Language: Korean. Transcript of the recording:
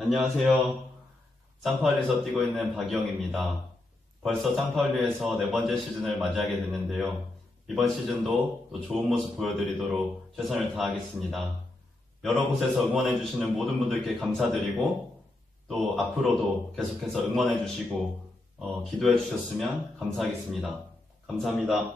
안녕하세요. 쌍파울리에서 뛰고 있는 박이영입니다. 벌써 쌍파울리에서 네 번째 시즌을 맞이하게 됐는데요. 이번 시즌도 또 좋은 모습 보여드리도록 최선을 다하겠습니다. 여러 곳에서 응원해주시는 모든 분들께 감사드리고 또 앞으로도 계속해서 응원해주시고 어, 기도해 주셨으면 감사하겠습니다. 감사합니다.